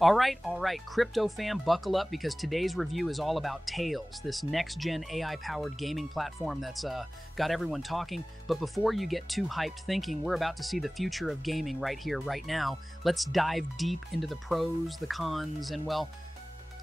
All right, all right, crypto fam, buckle up because today's review is all about Tales, this next gen AI powered gaming platform that's uh, got everyone talking. But before you get too hyped thinking we're about to see the future of gaming right here, right now, let's dive deep into the pros, the cons, and well,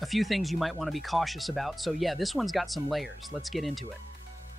a few things you might want to be cautious about. So, yeah, this one's got some layers. Let's get into it.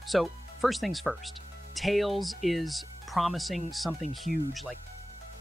So, first things first, Tales is promising something huge, like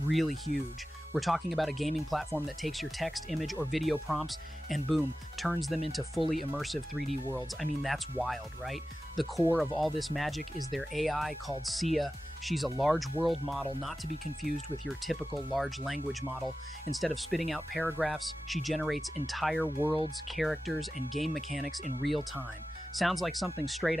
really huge. We're talking about a gaming platform that takes your text, image, or video prompts and boom, turns them into fully immersive 3D worlds. I mean, that's wild, right? The core of all this magic is their AI called Sia. She's a large world model, not to be confused with your typical large language model. Instead of spitting out paragraphs, she generates entire worlds, characters, and game mechanics in real time. Sounds like something straight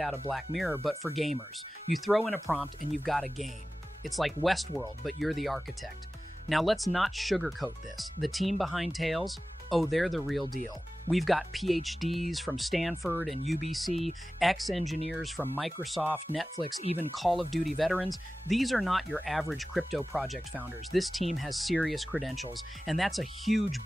out of Black Mirror, but for gamers. You throw in a prompt and you've got a game. It's like Westworld, but you're the architect. Now, let's not sugarcoat this. The team behind Tales, oh, they're the real deal. We've got PhDs from Stanford and UBC, ex engineers from Microsoft, Netflix, even Call of Duty veterans. These are not your average crypto project founders. This team has serious credentials, and that's a huge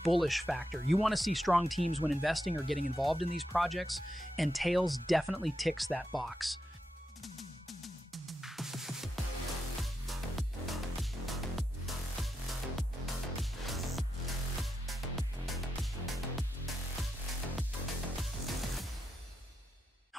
bullish factor. You want to see strong teams when investing or getting involved in these projects, and Tales definitely ticks that box.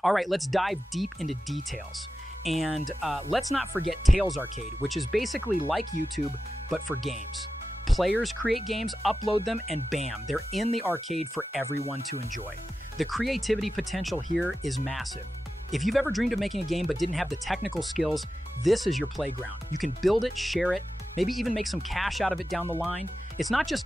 All right, let's dive deep into details. And uh, let's not forget Tales Arcade, which is basically like YouTube, but for games. Players create games, upload them, and bam, they're in the arcade for everyone to enjoy. The creativity potential here is massive. If you've ever dreamed of making a game but didn't have the technical skills, this is your playground. You can build it, share it, maybe even make some cash out of it down the line. It's not just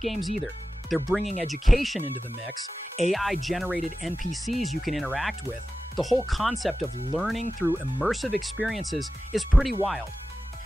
games either. They're bringing education into the mix, AI generated NPCs you can interact with, the whole concept of learning through immersive experiences is pretty wild.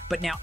But now,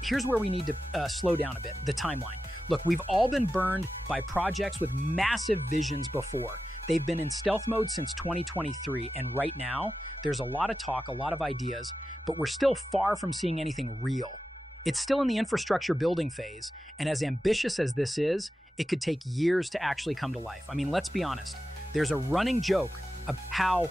here's where we need to uh, slow down a bit the timeline. Look, we've all been burned by projects with massive visions before. They've been in stealth mode since 2023, and right now, there's a lot of talk, a lot of ideas, but we're still far from seeing anything real. It's still in the infrastructure building phase, and as ambitious as this is, it could take years to actually come to life. I mean, let's be honest. There's a running joke of how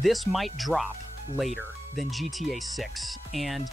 this might drop later than GTA 6. And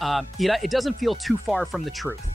um, it, it doesn't feel too far from the truth.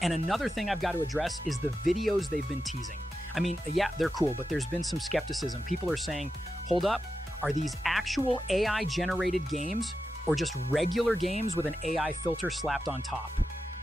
And another thing I've got to address is the videos they've been teasing. I mean, yeah, they're cool, but there's been some skepticism. People are saying, hold up, are these actual AI generated games or just regular games with an AI filter slapped on top?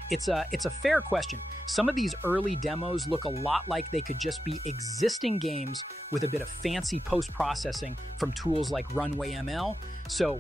It's a, it's a fair question. Some of these early demos look a lot like they could just be existing games with a bit of fancy post-processing from tools like Runway ML. So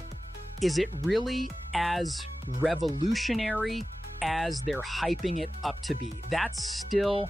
is it really as revolutionary as they're hyping it up to be? That's still,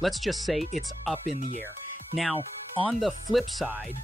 let's just say it's up in the air. Now, on the flip side,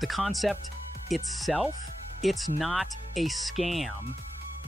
the concept itself, it's not a scam,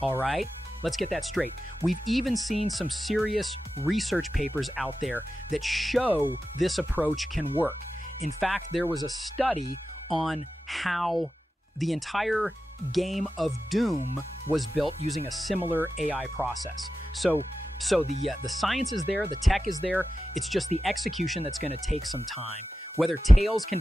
all right? Let's get that straight. We've even seen some serious research papers out there that show this approach can work. In fact, there was a study on how the entire game of Doom was built using a similar AI process. So, so the uh, the science is there, the tech is there. It's just the execution that's going to take some time. Whether Tales can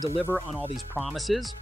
deliver on all these promises,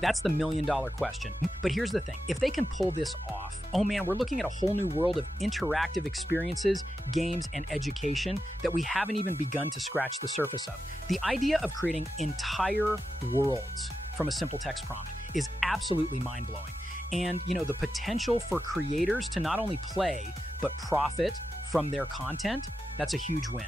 that's the million dollar question. But here's the thing if they can pull this off, oh man, we're looking at a whole new world of interactive experiences, games, and education that we haven't even begun to scratch the surface of. The idea of creating entire worlds from a simple text prompt is absolutely mind blowing. And, you know, the potential for creators to not only play, but profit from their content, that's a huge win.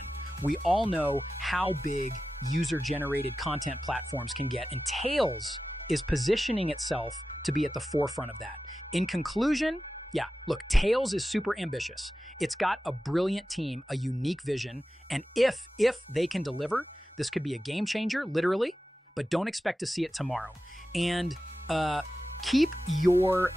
We all know how big user generated content platforms can get, and Tales is positioning itself to be at the forefront of that. In conclusion, yeah, look, Tales is super ambitious. It's got a brilliant team, a unique vision, and if if they can deliver, this could be a game changer, literally. But don't expect to see it tomorrow. And uh, keep your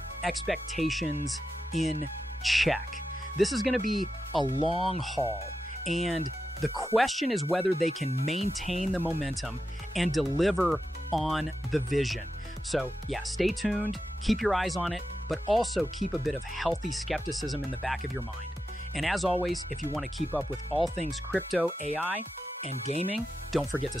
expectations in check. This is going to be a long haul, and the question is whether they can maintain the momentum and deliver on the vision. So, yeah, stay tuned, keep your eyes on it, but also keep a bit of healthy skepticism in the back of your mind. And as always, if you want to keep up with all things crypto, AI, and gaming, don't forget to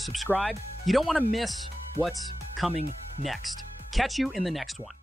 subscribe. You don't want to miss what's coming next. Catch you in the next one.